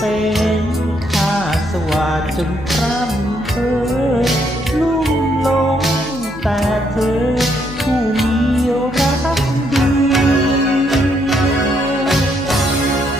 เป็นข้าสวัสดจนพร่ำเพ้อลุ่มลงแต่เธอผู้มีรักดี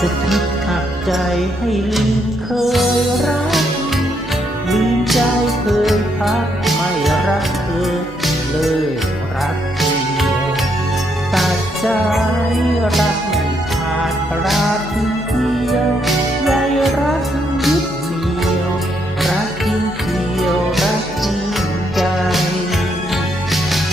จะทิดหักใจให้ลืมเคยรัก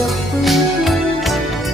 จะฟื้น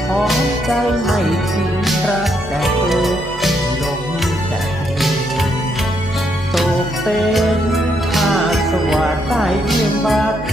ของใจไม่ทิ้งรักแต่เธอลงแต่เธอตกเป็นผ้าสวัสดิ์ใต้เยี่ยมบาท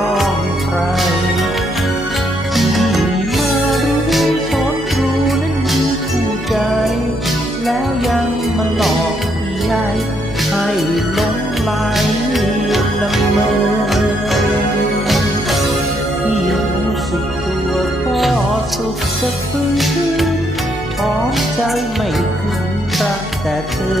แต่เธอ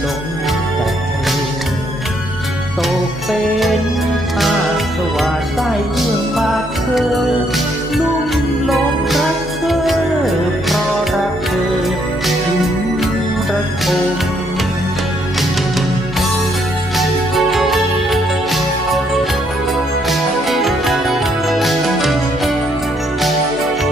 หลงแต่เธอตกเป็น